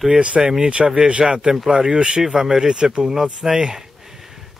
Tu jest tajemnicza wieża templariuszy w Ameryce Północnej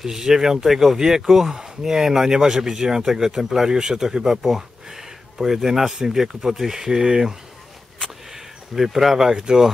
z IX wieku. Nie, no nie może być IX. Templariusze to chyba po, po XI wieku, po tych y, wyprawach do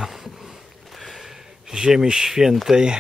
Ziemi Świętej.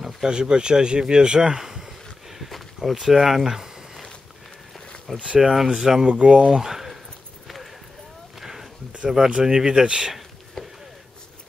No w każdym razie wieża. Ocean. Ocean za mgłą. Za bardzo nie widać.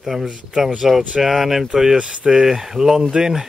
Tam, tam za oceanem to jest y, Londyn.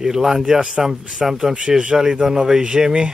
Irlandia, Stam, stamtąd przyjeżdżali do Nowej Ziemi.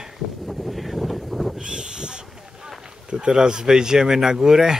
Tu teraz wejdziemy na górę.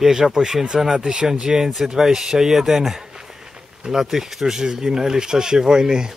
Wieża poświęcona 1921 dla tych, którzy zginęli w czasie wojny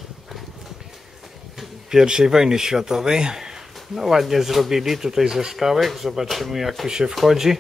I wojny światowej. No ładnie zrobili tutaj ze skałek. Zobaczymy jak tu się wchodzi.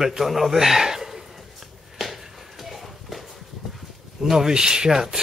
Betonowe. Nowy świat.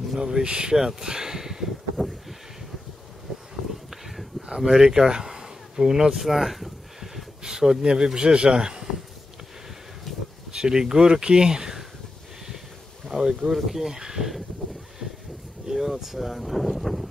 Nowy świat. Ameryka Północna, wschodnie wybrzeża, czyli górki, małe górki i ocean.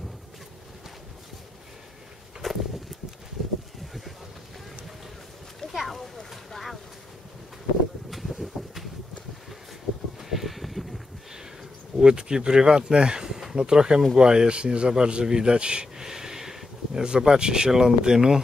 Łódki prywatne, no trochę mgła jest, nie za bardzo widać. Nie zobaczy się Londynu,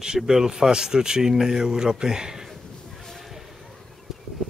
czy Belfastu, czy innej Europy.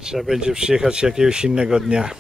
Trzeba będzie przyjechać jakiegoś innego dnia.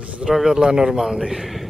Zdrowia dla normalnych.